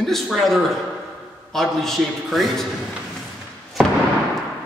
In this rather oddly shaped crate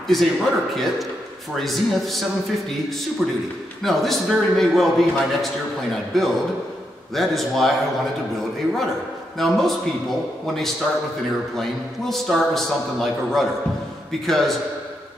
is a rudder kit for a Zenith 750 Super Duty. Now this very may well be my next airplane I build. That is why I wanted to build a rudder. Now most people, when they start with an airplane, will start with something like a rudder because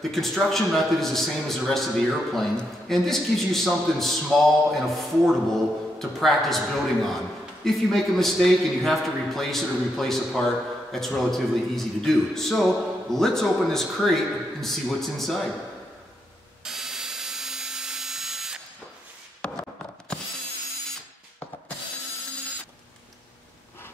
the construction method is the same as the rest of the airplane and this gives you something small and affordable to practice building on. If you make a mistake and you have to replace it or replace a part, that's relatively easy to do. So let's open this crate and see what's inside.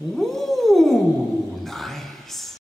Ooh, nice.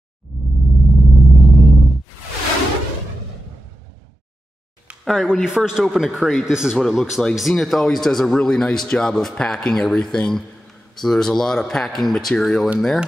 All right, when you first open a crate, this is what it looks like. Zenith always does a really nice job of packing everything. So there's a lot of packing material in there.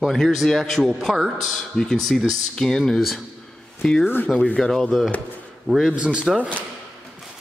Well, and here's the actual parts. You can see the skin is here. Then we've got all the ribs and stuff.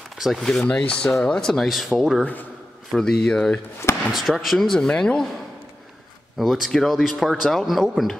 Looks like you get a nice, uh, that's a nice folder for the uh, instructions and manual. Now let's get all these parts out and opened.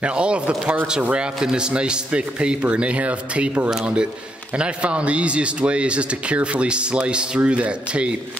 Now all of the parts are wrapped in this nice thick paper and they have tape around it. And I found the easiest way is just to carefully slice through that tape.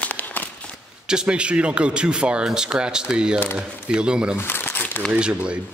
Just make sure you don't go too far and scratch the, uh, the aluminum with your razor blade.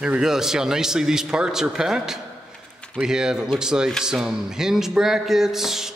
There we go. See how nicely these parts are packed? We have, it looks like some hinge brackets.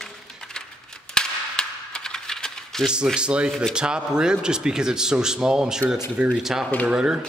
This looks like the top rib, just because it's so small. I'm sure that's the very top of the rudder.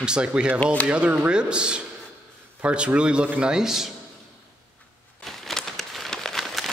Looks like we have all the other ribs. Parts really look nice.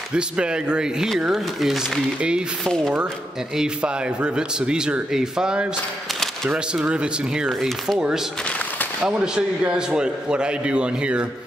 This bag right here is the A4 and A5 rivets. So these are A5s. The rest of the rivets in here are A4s. I want to show you guys what, what I do on here.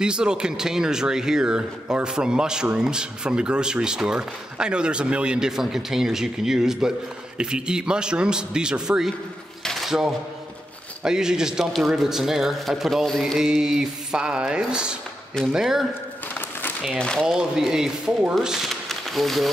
These little containers right here are from mushrooms from the grocery store. I know there's a million different containers you can use, but if you eat mushrooms, these are free. So I usually just dump the rivets in there. I put all the A5s in there, and all of the A4s will go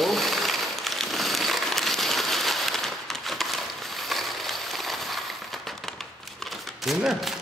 in there.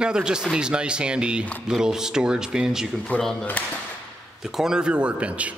Now they're just in these nice handy little storage bins you can put on the, the corner of your workbench.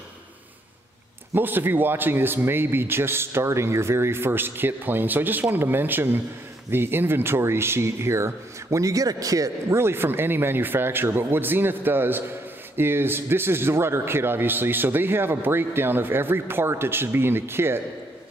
Most of you watching this may be just starting your very first kit plane, so I just wanted to mention the inventory sheet here. When you get a kit, really from any manufacturer, but what Zenith does is, this is the rudder kit obviously, so they have a breakdown of every part that should be in the kit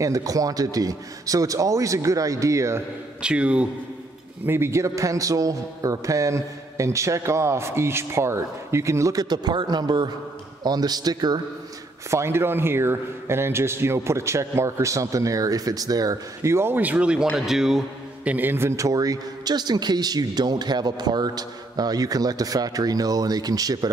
and the quantity. So it's always a good idea to maybe get a pencil or a pen and check off each part. You can look at the part number on the sticker, find it on here, and then just, you know, put a check mark or something there if it's there. You always really want to do an inventory just in case you don't have a part. Uh, you can let the factory know and they can ship it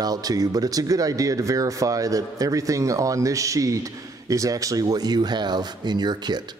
out to you. But it's a good idea to verify that everything on this sheet is actually what you have in your kit.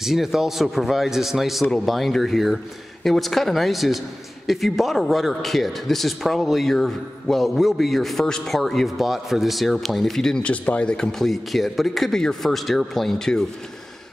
Zenith also provides this nice little binder here. And what's kind of nice is if you bought a rudder kit, this is probably your, well, it will be your first part you've bought for this airplane if you didn't just buy the complete kit, but it could be your first airplane too.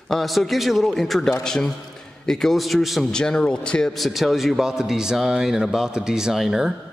Uh, so it gives you a little introduction. It goes through some general tips. It tells you about the design and about the designer.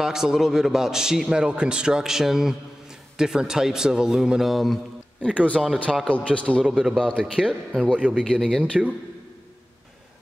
Talks a little bit about sheet metal construction, different types of aluminum. And it goes on to talk just a little bit about the kit and what you'll be getting into.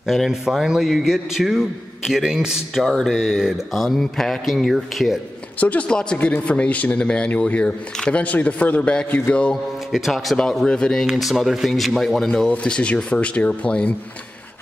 And then finally you get to getting started, unpacking your kit. So just lots of good information in the manual here. Eventually the further back you go, it talks about riveting and some other things you might want to know if this is your first airplane.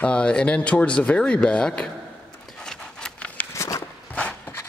Uh, and then towards the very back,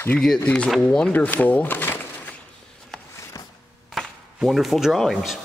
you get these wonderful, wonderful drawings.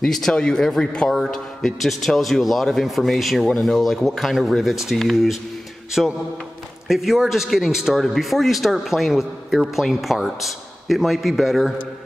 These tell you every part. It just tells you a lot of information you want to know, like what kind of rivets to use. So if you are just getting started, before you start playing with airplane parts, it might be better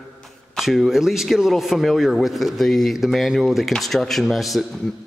to at least get a little familiar with the, the, the manual, the construction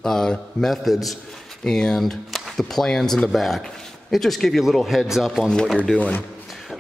uh, methods, and the plans in the back. It just gives you a little heads up on what you're doing.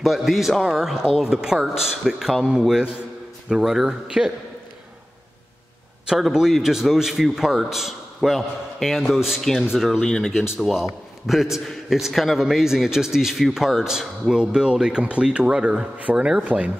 But these are all of the parts that come with the rudder kit. It's hard to believe just those few parts, well, and those skins that are leaning against the wall. But it's, it's kind of amazing that just these few parts will build a complete rudder for an airplane.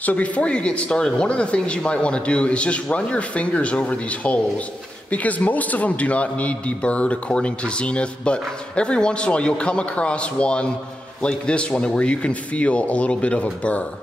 So before you get started, one of the things you might want to do is just run your fingers over these holes because most of them do not need deburred according to Zenith, but every once in a while you'll come across one like this one where you can feel a little bit of a burr.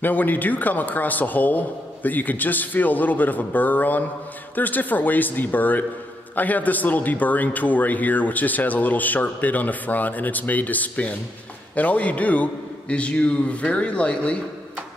Now when you do come across a hole that you can just feel a little bit of a burr on, there's different ways to deburr it. I have this little deburring tool right here which just has a little sharp bit on the front and it's made to spin. And all you do is you very lightly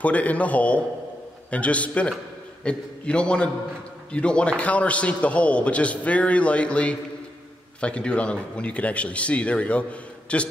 put it in the hole, and just spin it. it you don't want to you don't want to countersink the hole, but just very lightly. If I can do it on a when you can actually see, there we go. Just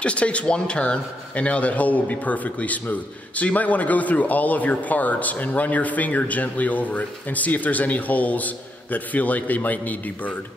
just takes one turn, and now that hole will be perfectly smooth. So you might want to go through all of your parts and run your finger gently over it and see if there's any holes that feel like they might need deburred.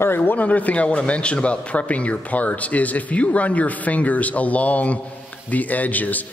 All right, one other thing I want to mention about prepping your parts is if you run your fingers along the edges.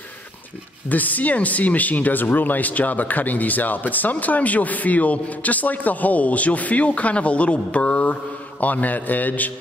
The CNC machine does a real nice job of cutting these out, but sometimes you'll feel, just like the holes, you'll feel kind of a little burr on that edge.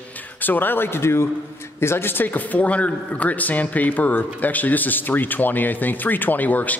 So what I like to do is I just take a 400 grit sandpaper, or actually this is 320 I think, 320 works,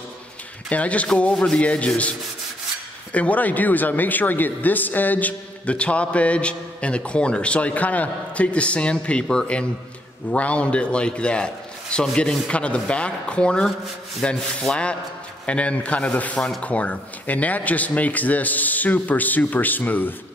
and I just go over the edges. And what I do is I make sure I get this edge, the top edge, and the corner. So I kind of take the sandpaper and round it like that. So I'm getting kind of the back corner, then flat, and then kind of the front corner. And that just makes this super, super smooth.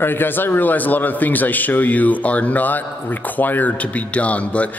All right, guys, I realize a lot of the things I show you are not required to be done, but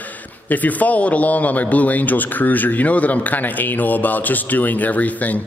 if you followed along on my Blue Angels Cruzer, you know that I'm kind of anal about just doing everything.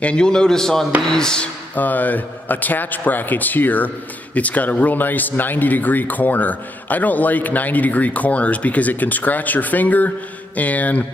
And you'll notice on these uh, attach brackets here, it's got a real nice 90 degree corner. I don't like 90 degree corners because it can scratch your finger and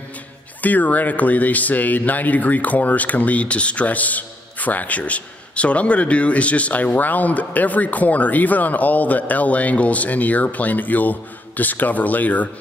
theoretically they say 90 degree corners can lead to stress fractures. So what I'm gonna do is just, I round every corner, even on all the L angles in the airplane that you'll discover later.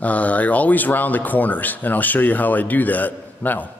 Uh, I always round the corners and I'll show you how I do that now.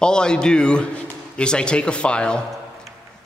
All I do is I take a file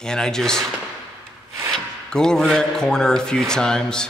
and I just go over that corner a few times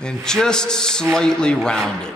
and just slightly round it.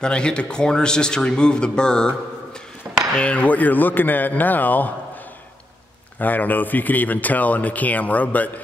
Then I hit the corners just to remove the burr. And what you're looking at now, I don't know if you can even tell in the camera, but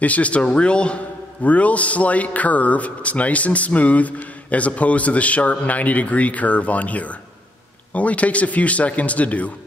it's just a real real slight curve. It's nice and smooth as opposed to the sharp 90 degree curve on here. Only takes a few seconds to do.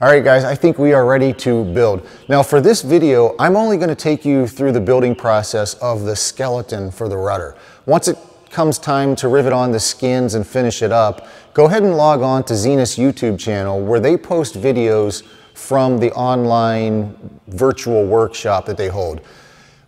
All right guys, I think we are ready to build. Now for this video, I'm only gonna take you through the building process of the skeleton for the rudder. Once it comes time to rivet on the skins and finish it up, go ahead and log on to Zenith's YouTube channel where they post videos from the online virtual workshop that they hold.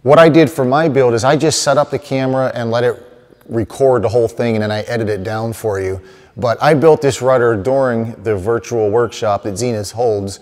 What I did for my build is I just set up the camera and let it record the whole thing and then I edit it down for you. But I built this rudder during the virtual workshop that Zenith holds.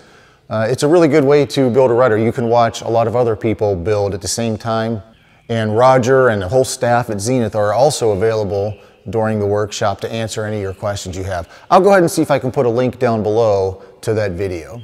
Uh, it's a really good way to build a rudder. You can watch a lot of other people build at the same time. And Roger and the whole staff at Zenith are also available during the workshop to answer any of your questions you have. I'll go ahead and see if I can put a link down below to that video.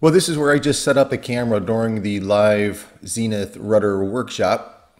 Well, this is where I just set up the camera during the live Zenith rudder workshop.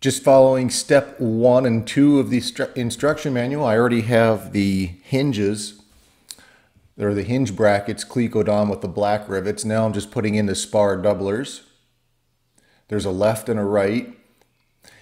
Just following step one and two of the instruction manual, I already have the hinges, or the hinge brackets clecoed on with the black rivets. Now I'm just putting in the spar doublers. There's a left and a right.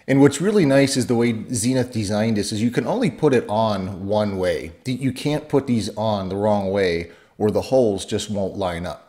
And what's really nice is the way Zenith designed this is you can only put it on one way. You can't put these on the wrong way or the holes just won't line up.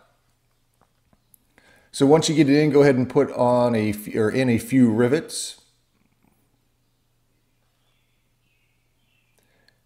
So once you get it in, go ahead and put on a or in a few rivets.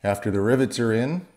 After the rivets are in,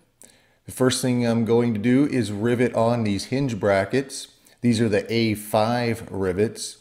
the first thing I'm going to do is rivet on these hinge brackets. These are the A5 rivets.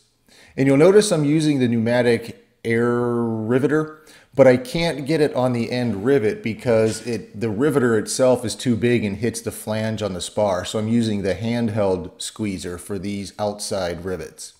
And you'll notice I'm using the pneumatic air riveter, but I can't get it on the end rivet because it the riveter itself is too big and hits the flange on the spar. So I'm using the handheld squeezer for these outside rivets.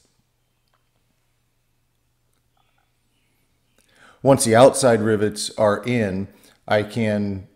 Once the outside rivets are in, I can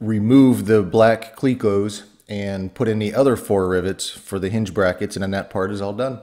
remove the black Clecos and put in the other four rivets for the hinge brackets and then that part is all done.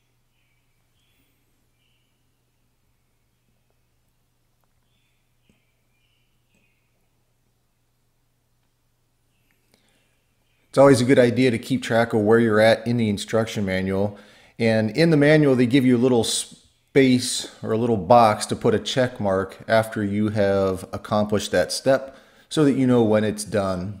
It's always a good idea to keep track of where you're at in the instruction manual. And in the manual, they give you a little space or a little box to put a check mark after you have accomplished that step so that you know when it's done.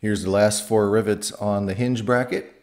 Here's the last four rivets on the hinge bracket.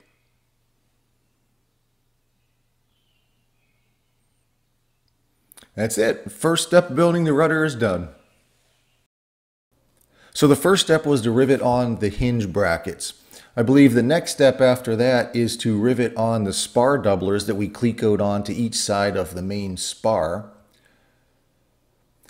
That's it. First step building the rudder is done. So the first step was to rivet on the hinge brackets. I believe the next step after that is to rivet on the spar doublers that we clecoed on to each side of the main spar.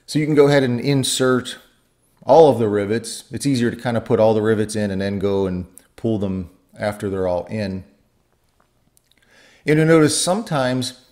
So you can go ahead and insert all of the rivets. It's easier to kind of put all the rivets in and then go and pull them after they're all in. And you'll notice sometimes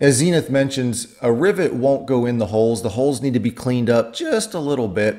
as Zenith mentions, a rivet won't go in the holes. The holes need to be cleaned up just a little bit.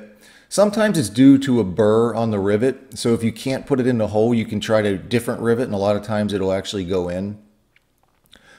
Sometimes it's due to a burr on the rivet. So if you can't put it in the hole, you can try a different rivet and a lot of times it'll actually go in.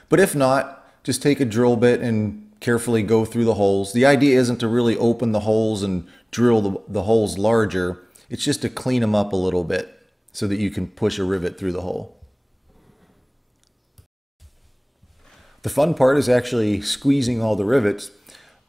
But if not, just take a drill bit and carefully go through the holes. The idea isn't to really open the holes and drill the, the holes larger. It's just to clean them up a little bit so that you can push a rivet through the hole. The fun part is actually squeezing all the rivets.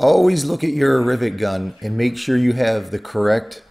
Always look at your rivet gun and make sure you have the correct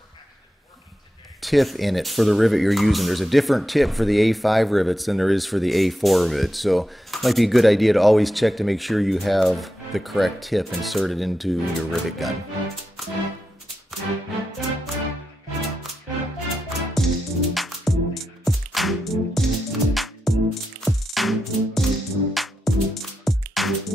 tip in it for the rivet you're using. There's a different tip for the A5 rivets than there is for the A4 rivets. So it might be a good idea to always check to make sure you have the correct tip inserted into your rivet gun.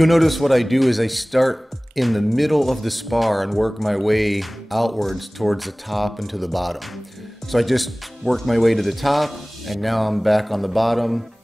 You'll notice what I do is I start in the middle of the spar and work my way outwards towards the top and to the bottom. So I just work my way to the top and now I'm back on the bottom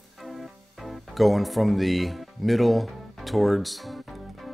going from the middle towards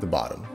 the bottom.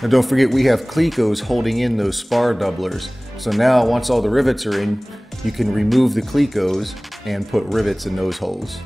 Now don't forget we have Clecos holding in those spar doublers. So now once all the rivets are in, you can remove the Clecos and put rivets in those holes.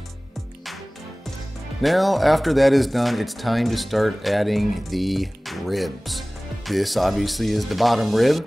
Now, after that is done, it's time to start adding the ribs. This obviously is the bottom rib.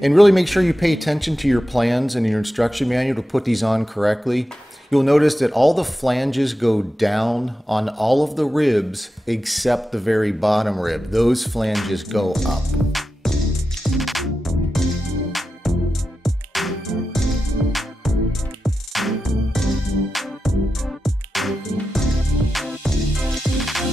And really make sure you pay attention to your plans and your instruction manual to put these on correctly. You'll notice that all the flanges go down on all of the ribs except the very bottom rib. Those flanges go up.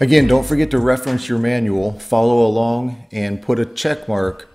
Again, don't forget to reference your manual, follow along, and put a check mark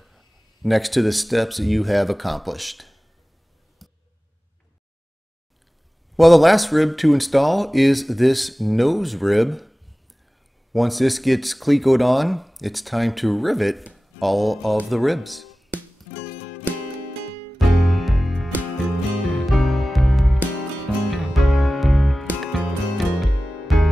next to the steps that you have accomplished. Well, the last rib to install is this nose rib. Once this gets clecoed on, it's time to rivet all of the ribs.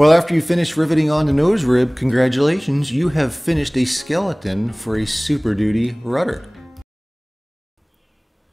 Well, after you finish riveting on the nose rib, congratulations, you have finished a skeleton for a Super Duty rudder.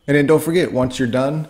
And then don't forget, once you're done,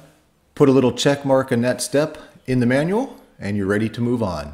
put a little check mark in that step in the manual, and you're ready to move on.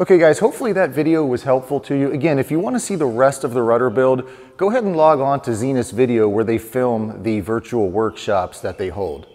Okay guys, hopefully that video was helpful to you. Again, if you want to see the rest of the rudder build, go ahead and log on to Zenith's video where they film the virtual workshops that they hold.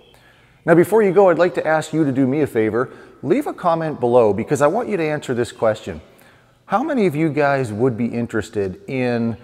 Now before you go, I'd like to ask you to do me a favor leave a comment below because I want you to answer this question. How many of you guys would be interested in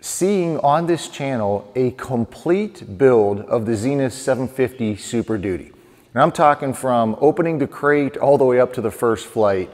seeing on this channel a complete build of the Zenith 750 Super Duty? And I'm talking from opening the crate all the way up to the first flight.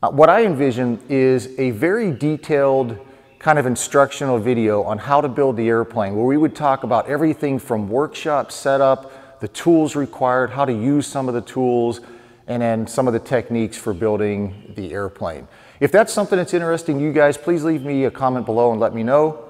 Uh, what I envision is a very detailed kind of instructional video on how to build the airplane where we would talk about everything from workshop setup, the tools required, how to use some of the tools, and then some of the techniques for building the airplane. If that's something that's interesting you guys, please leave me a comment below and let me know.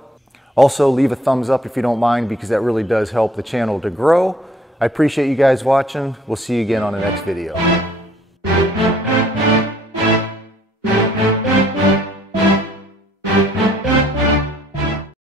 Also, leave a thumbs up if you don't mind because that really does help the channel to grow. I appreciate you guys watching. We'll see you again on the next video.